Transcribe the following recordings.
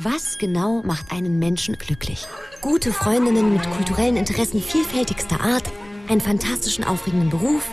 Was genau macht einen Menschen glücklich? Gute Freundinnen mit kulturellen Interessen vielfältigster Art, einen fantastischen, aufregenden Beruf.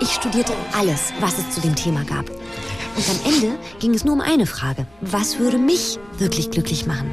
Ich studierte alles, was es zu dem Thema gab. Und am Ende ging es nur um eine Frage. Was würde mich wirklich glücklich machen?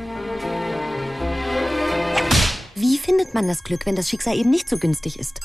Wie findet man das Glück, wenn das Schicksal eben nicht so günstig ist?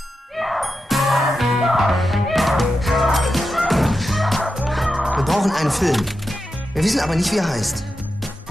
Wir brauchen einen Film. Wir wissen aber nicht, wie er heißt.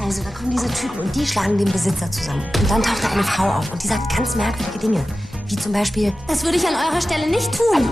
Also, da kommen diese Typen und die schlagen den Besitzer zusammen. Und dann taucht da eine Frau auf und die sagt ganz merkwürdige Dinge. Wie zum Beispiel, das würde ich an eurer Stelle nicht tun.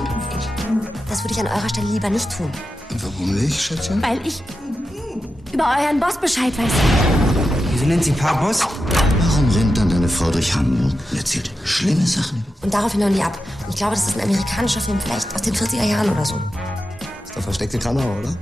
Das würde ich an eurer Stelle lieber nicht tun. Und warum nicht, Schätzchen? Weil ich über euren Boss Bescheid weiß. Wieso nennt sie Pa Boss? Warum rennt dann deine Frau durch Hamburg und erzählt schlimme Sachen? Und daraufhin hauen die ab. Und ich glaube, das ist ein amerikanischer Film, vielleicht aus den 40er Jahren oder so. Ist doch versteckte Kamera, oder?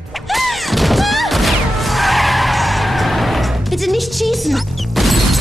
Schießen.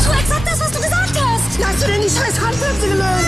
Tu exakt das, was du gesagt hast. Wie hast du denn die scheiß Handbremse gelöst?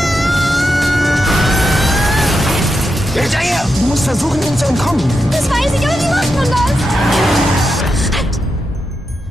Jetzt her! Du musst versuchen, ihm zu entkommen. Das weiß ich, aber wie macht man das? Halt!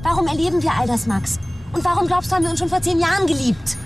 Warum erleben wir all das, Max? Und warum glaubst du, haben wir uns schon vor zehn Jahren geliebt?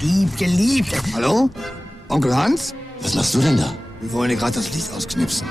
Geliebt, geliebt. Hallo? Onkel Hans? Was machst du denn da? Wir wollen dir gerade das Licht ausknipsen.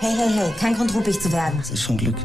Hey, hey, hey, kein Grund, ruppig zu werden. Das ist schon Glück.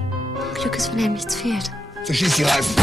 Glück ist, wenn einem nichts fehlt. Verschieß die Reifen.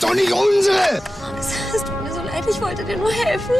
Doch nicht unsere! Max, es tut mir so leid, ich wollte dir nur helfen.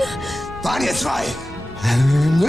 Waren ihr zwei? Nö.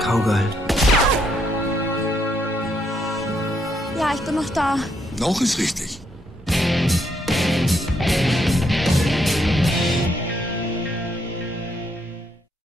Kaugeil. Ja, ich bin noch da. Noch ist richtig.